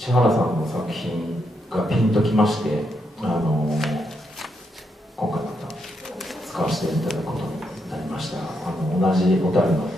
市原さんの作品がピンときましてあの今回また使わせていただくことになりました。あの同じ小樽の、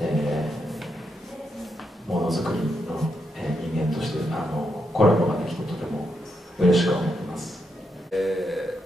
えー、ものづくりの、えー、人間としてあのコラボができてとても嬉しく思ってます、え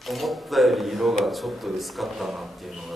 ー、思ったより色がちょっと薄かったなっていうのが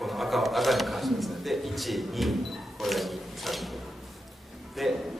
この赤赤に関してですね。で12これが2 3で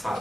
3は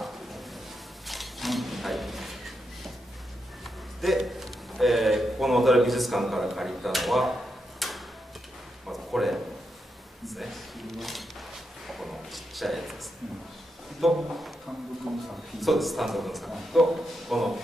い。で、えー、この小樽美術館から借りたのはまずこれですね。このちっちゃいやつですね、とそうです単独の作品とこの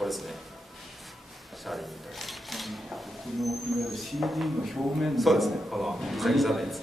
これですね。シャーリーみたいな。このいわゆる CD の表面そうですね。このギザギザのやつ、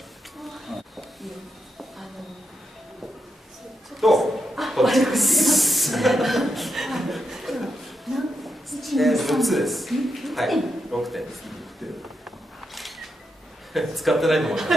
とこっち。です。えー、6つです。はい6点です。使ってないと思います。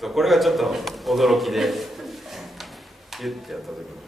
そうこれがちょっと驚きでギュッてやった時に。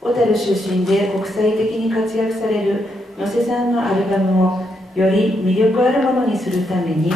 小樽出身で国際的に活躍される野瀬さんのアルバムをより魅力あるものにするために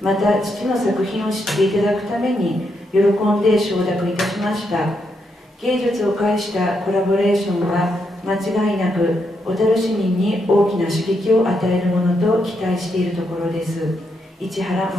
また父の作品を知っていただくために喜んで承諾いたしました。芸術を介したコラボレーションは間違いなく小樽市民に大きな刺激を与えるものと期待しているところです。市原正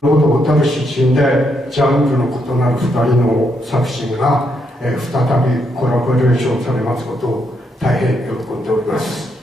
明。小樽出身でジャンルの異なる2人の作品が、えー、再びコラボレーションされますことを大変喜んでおります。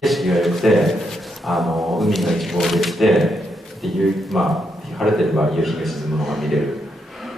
景色が良くてあの海が一望できてっていうまあ晴れてれば夕日が沈むのが見れる。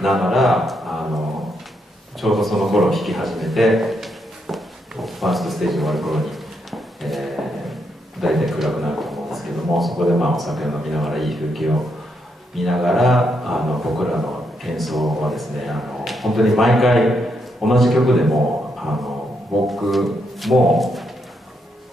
ながらあのちょうどその頃弾き始めてファーストステージ終わる頃に、えー、大体暗くなると思うんですけどもそこでまあお酒を飲みながらいい風景を見ながらあの僕らの演奏はですねあの本当に毎回同じ曲でもあの僕も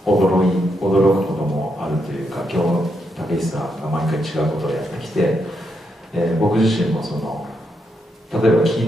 驚い驚くこともあるというか今日竹内さが毎回違うことをやってきて、えー、僕自身もその例えば昨日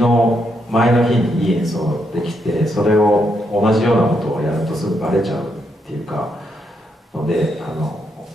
前の日にいい演奏できてそれを同じようなことをやるとすぐバレちゃうっていうかのであの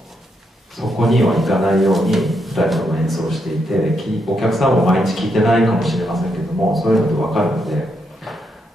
そこにはいかないように2人とも演奏していてお客さんも毎日聴いてないかもしれませんけどもそういうのって分かるので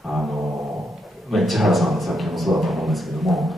あの、まあ、市原さんの作品もそうだと思うんですけども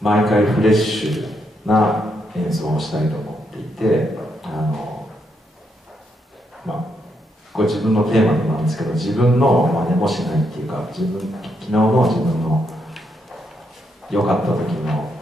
毎回フレッシュな演奏をしたいと思っていてあのまあこれ自分のテーマなんですけど自分の真似もしないっていうか自分昨日の自分の良かった時の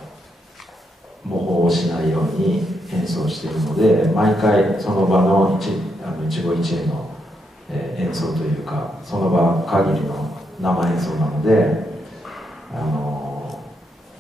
模倣をしないように演奏しているので毎回その場の一あの一期一会の、えー、演奏というかその場限りの生演奏なのであの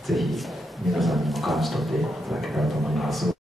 ぜひ皆さんにも感じ取っていただけたらと思います。